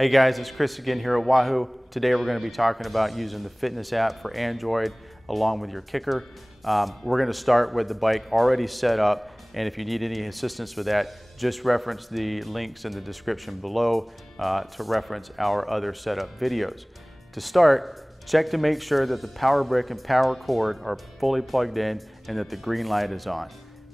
Hey guys, it's Chris again here at Wahoo. Today we're going to be talking about using the fitness app for Android along with your KICKR. Um, we're going to start with the bike already set up and if you need any assistance with that, just reference the links in the description below uh, to reference our other setup videos. To start, check to make sure that the power brick and power cord are fully plugged in and that the green light is on.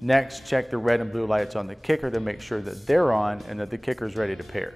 Next, check the red and blue lights on the KICKR to make sure that they're on and that the KICKR is ready to pair.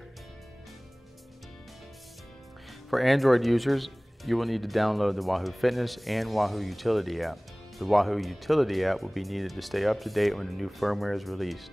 For Android users, you will need to download the Wahoo Fitness and Wahoo Utility app. The Wahoo Utility app will be needed to stay up to date when a new firmware is released.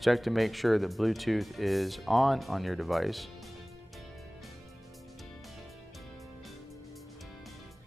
Check to make sure that Bluetooth is on on your device.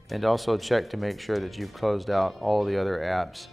And also check to make sure that you've closed out all the other apps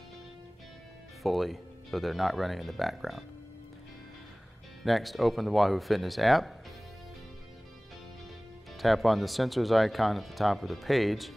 fully so they're not running in the background. Next, open the Wahoo Fitness app Tap on the sensors icon at the top of the page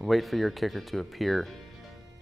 wait for your KICKR to appear.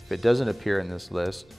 If it doesn't appear in this list,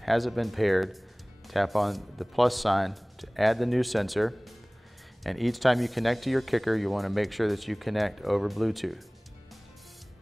has it been paired, tap on the plus sign to add the new sensor and each time you connect to your KICKR, you want to make sure that you connect over Bluetooth.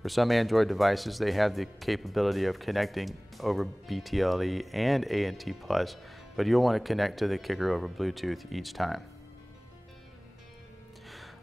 For some Android devices, they have the capability of connecting over BTLE and ANT+, but you'll want to connect to the KICKR over Bluetooth each time.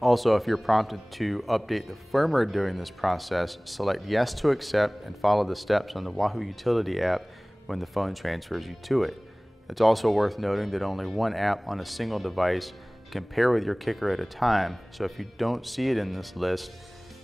Also, if you're prompted to update the firmware during this process, select yes to accept and follow the steps on the Wahoo Utility app when the phone transfers you to it. It's also worth noting that only one app on a single device can pair with your KICKR at a time, so if you don't see it in this list,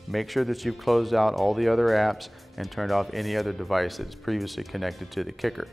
make sure that you've closed out all the other apps and turned off any other device that is previously connected to the KICKR.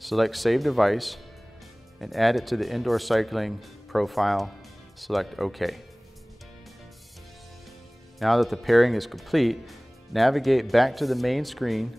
Select Save Device and add it to the indoor cycling profile, select OK. Now that the pairing is complete, navigate back to the main screen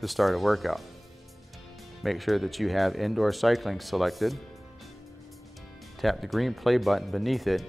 to start a workout. Make sure that you have indoor cycling selected. Tap the green play button beneath it.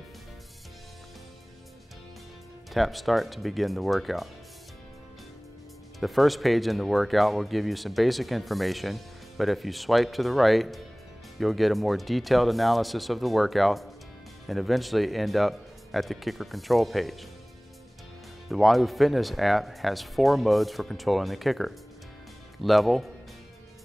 Tap start to begin the workout. The first page in the workout will give you some basic information, but if you swipe to the right, You'll get a more detailed analysis of the workout and eventually end up at the KICKR control page. The Wahoo Fitness app has four modes for controlling the KICKR. Level,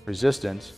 resistance,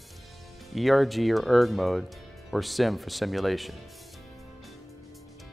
ERG or erg mode, or sim for simulation.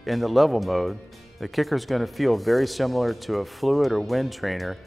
In the level mode, the KICKR is going to feel very similar to a fluid or wind trainer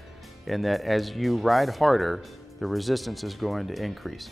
in that as you ride harder, the resistance is going to increase.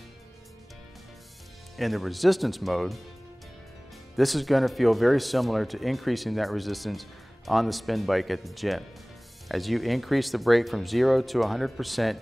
In the resistance mode, this is going to feel very similar to increasing that resistance on the spin bike at the gym. As you increase the brake from 0 to 100%,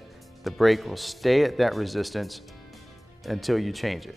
the brake will stay at that resistance until you change it.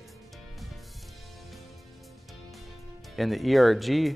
In the ERG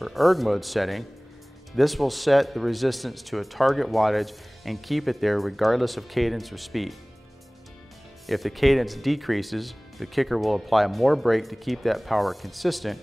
or erg mode setting, this will set the resistance to a target wattage and keep it there regardless of cadence or speed. If the cadence decreases, the KICKR will apply more brake to keep that power consistent.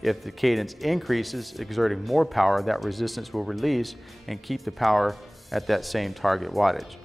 If the cadence increases, exerting more power, that resistance will release and keep the power at that same target wattage.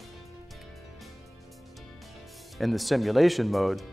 In the simulation mode,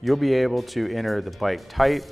you'll be able to enter the bike type,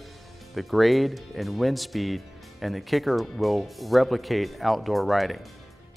the grade, and wind speed, and the KICKR will replicate outdoor riding.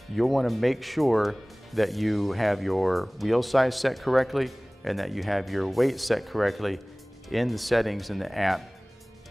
You'll want to make sure that you have your wheel size set correctly and that you have your weight set correctly in the settings in the app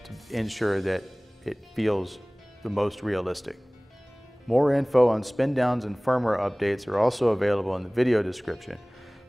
to ensure that it feels the most realistic. More info on spin downs and firmware updates are also available in the video description.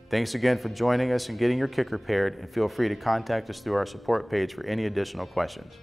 Thanks again for joining us and getting your KICKR paired and feel free to contact us through our support page for any additional questions.